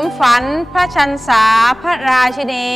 มฝันพระชันษาพระราชินี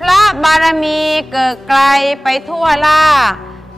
พระบารมีเกิดไกลไปทั่วล่า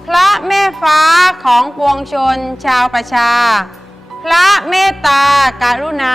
พระแม่ฟ้าของปวงชนชาวประชา พระเมตตาการุณา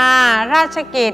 ราชกิจ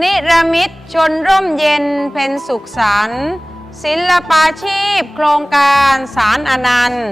นิรมิตชนร่มเย็นเพ็ญสุขสันต์ศิลปาชีพ โครงการสารอนันต์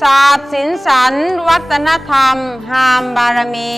ศาสตร์ศิลป์สันวัฒนธรรม หามบารมี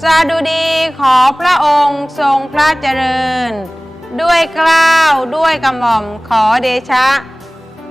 สาดุดีขอพระองค์ทรงพระเจริญ ด้วยเกล้าวด้วยกระหม่อมขอเดชะ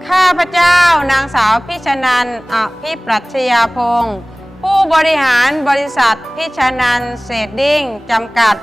ข้าพเจ้านางสาวพิชนันอภิปรัชยาพงศ์ผู้บริหารบริษัทพิชนันเศษดิ้งจำกัด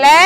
และ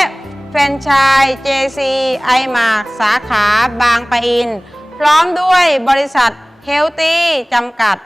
แฟรนไชาย JC ไอมาร์สาขาบางปะอิน พร้อมด้วยบริษัทเฮลตี้จำกัด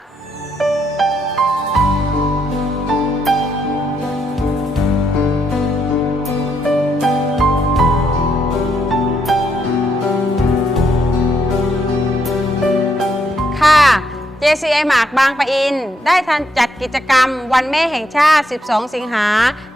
JCI หมากบางปะอิน ได้ทันจัดกิจกรรมวันแม่แห่งชาติ 12 สิงหา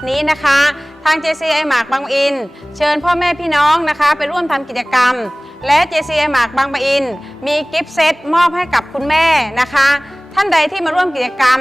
นี้นะคะ ทาง JCI หมากบางปะอิน เชิญพ่อแม่พี่น้องนะคะ ไปร่วมทำกิจกรรม และ JCI หมากบางปะอิน มีกิฟต์เซตมอบให้กับคุณแม่นะคะ ท่านใดที่มาร่วมกิจกรรม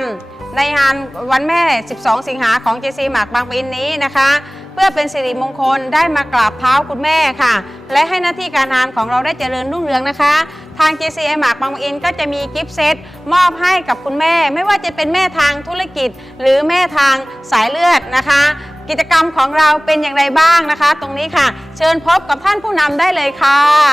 ในงานวันแม่ 12 สิงหาของ JC หมากบางปะอินนี้นะคะ เพื่อเป็นสิริมงคลได้มากราบเท้าคุณแม่ค่ะ และให้หน้าที่การงานของเราได้เจริญรุ่งเรืองนะคะ ทาง JCI หมากบางอินก็จะมีกิฟต์เซตมอบให้กับคุณแม่ ไม่ว่าจะเป็นแม่ทางธุรกิจ หรือแม่ทางสายเลือดนะคะ กิจกรรมของเราเป็นอย่างไรบ้างนะคะ ตรงนี้ค่ะ เชิญพบกับท่านผู้นำได้เลยค่ะ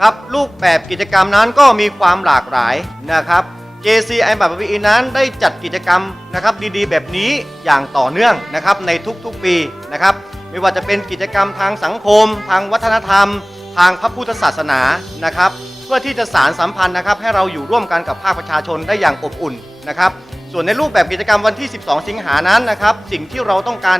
ครับรูปแบบกิจกรรมนั้นก็มีความหลากหลายนะครับ JCI บัตรบีนั้นได้จัดกิจกรรมนะครับดีๆ แบบนี้อย่างต่อเนื่องนะครับในทุกๆปีนะครับไม่ว่าจะเป็นกิจกรรมทางสังคม ทางวัฒนธรรม ทางพระพุทธศาสนานะครับเพื่อที่จะสารสัมพันธ์นะครับให้เราอยู่ร่วมกันกับภาคประชาชนได้อย่างอบอุ่นนะครับส่วนในรูปแบบกิจกรรมวันที่ 12 สิงหานั้นนะครับสิ่งที่เราต้องการ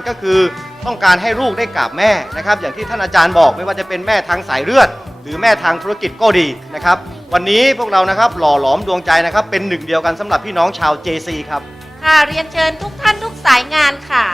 ก็คือต้องการให้ลูกได้กราบแม่นะครับอย่างที่ท่านอาจารย์บอกไม่ว่าจะเป็นแม่ทางสายเลือด หรือแม่ทางธุรกิจก็ดีนะครับ วันนี้พวกเรานะครับหล่อหลอมดวงใจนะครับ เป็นหนึ่งเดียวกันสำหรับพี่น้องชาว JC ครับ ค่ะเรียนเชิญทุกท่านทุกสายงานค่ะ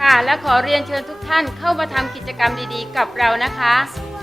ค่ะ และขอเรียนเชิญทุกท่านเข้ามาทำกิจกรรมดีๆ กับเรานะคะ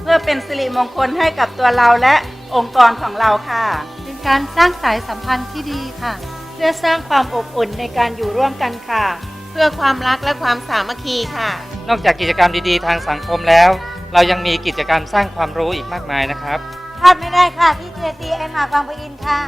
เพื่อเป็นสิริมงคลให้กับตัวเราและองค์กรของเราค่ะ เป็นการสร้างสายสัมพันธ์ที่ดีค่ะ เพื่อสร้างความอบอุ่นในการอยู่ร่วมกันค่ะ เพื่อความรักและความสามัคคีค่ะ นอกจากกิจกรรมดีๆ ทางสังคมแล้ว เรายังมีกิจกรรมสร้างความรู้อีกมากมายนะครับ พลาดไม่ได้ค่ะที่ JCI หมากบางปะอินค่ะ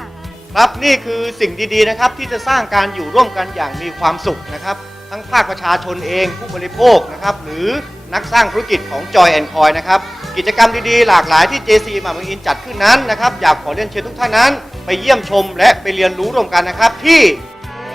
ครับนี่คือสิ่งดีๆนะครับที่จะสร้างการอยู่ร่วมกันอย่างมีความสุขนะครับ ทั้งภาคประชาชนเองผู้บริโภคนะครับหรือนักสร้างธุรกิจของ Joy and Coin นะครับกิจกรรมดีๆ หลากหลายที่ JC มาบางอินจัดขึ้นนั้นนะครับอยากขอเรียนเชิญทุกท่านนั้น ไปเยี่ยมชมและไปเรียนรู้ร่วมกันนะครับที่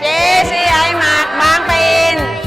JCI หมากบางปะอิน